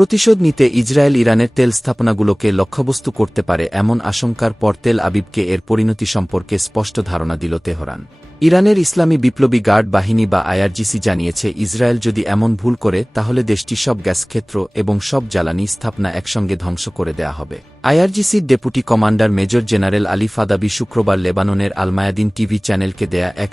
প্রতিশোধ নিতে ইসরায়েল ইরানের তেল স্থাপনাগুলোকে লক্ষ্যবস্তু করতে পারে এমন আশঙ্কার পর তেল আবিবকে এর পরিণতি সম্পর্কে স্পষ্ট ধারণা দিল তেহরান। ইরানের ইসলামী বিপ্লবী গার্ড বাহিনী বা আইআরজিসি জানিয়েছে, ইসরায়েল যদি এমন ভুল করে, তাহলে দেশটি সব গ্যাস ক্ষেত্র এবং সব জ্বালানি স্থাপনা একসঙ্গে ধ্বংস করে দেয়া হবে। আইআরজিসির deputy commander major general Ali Fadavi শুক্রবার লেবাননের আলমায়াদিন টিভি চ্যানেলকে দেয়া এক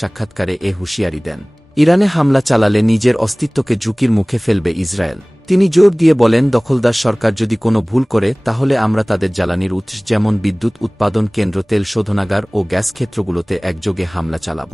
সাক্ষাৎকারে এ হুঁশিয়ারি দেন। ইরানে হামলা চালালে নিজের অস্তিত্বকে ঝুঁকির মুখে ফেলবে ইসরায়েল। তিনি জোর দিয়ে বলেন, দখলদার সরকার যদি কোনো ভুল করে, তাহলে আমরা তাদের জ্বালানির উৎস যেমন বিদ্যুৎ, উৎপাদন কেন্দ্র, তেল শোধনাগার ও গ্যাস ক্ষেত্রগুলোতে একযোগে হামলা চালাব।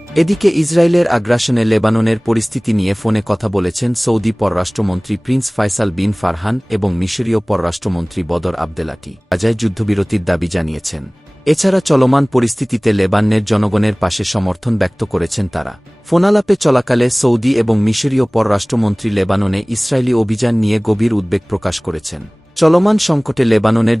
এদিকে ইসরায়েলের আগ্রাসনে লেবাননের পরিস্থিতি নিয়ে ফোনে কথা বলেছেন সৌদি পররাষ্ট্রমন্ত্রী প্রিন্স ফাইসাল বিন ফারহান এবং মিশরীয় পররাষ্ট্রমন্ত্রী বদর আবদেলাটি। গাজায় যুদ্ধবিরতির দাবি জানিয়েছেন। এছাড়া চলমান পরিস্থিতিতে লেবাননের জনগণের পাশে সমর্থন ব্যক্ত করেছেন তারা। ফোনালাপে চলাকালে সৌদি এবং মিশরীয় পররাষ্ট্রমন্ত্রী লেবাননে ইসরায়েলি অভিযান নিয়ে গভীর উদ্বেগ প্রকাশ করেছেন। চলমান সংকটে লেবাননের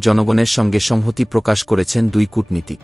জনগণের সঙ্গে সংহতি প্রকাশ করেছেন দুই কূটনীতিক।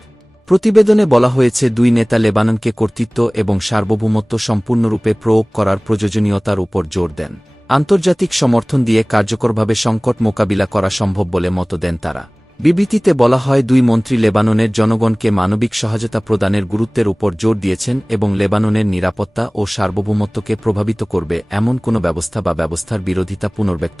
প্রতিবেদনে বলা হয়েছে, দুই নেতা লেবাননকে কর্তৃত্ব এবং সার্বভৌমত্ব সম্পূর্ণরূপে প্রয়োগ করার প্রয়োজনীয়তার উপর জোর দেন। আন্তর্জাতিক সমর্থন দিয়ে কার্যকরভাবে সংকট মোকাবিলা করা সম্ভব বলে মত দেন তারা। বিবৃতিতে বলা হয়, দুই মন্ত্রী লেবাননের জনগণকে মানবিক সহায়তা প্রদানের গুরুত্বের উপর জোর দিয়েছেন এবং লেবাননের নিরাপত্তা ও সার্বভৌমত্বকে প্রভাবিত করবে এমন কোনো ব্যবস্থা বা ব্যবস্থার বিরোধিতা পুনর্ব্যক্ত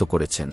করেছেন।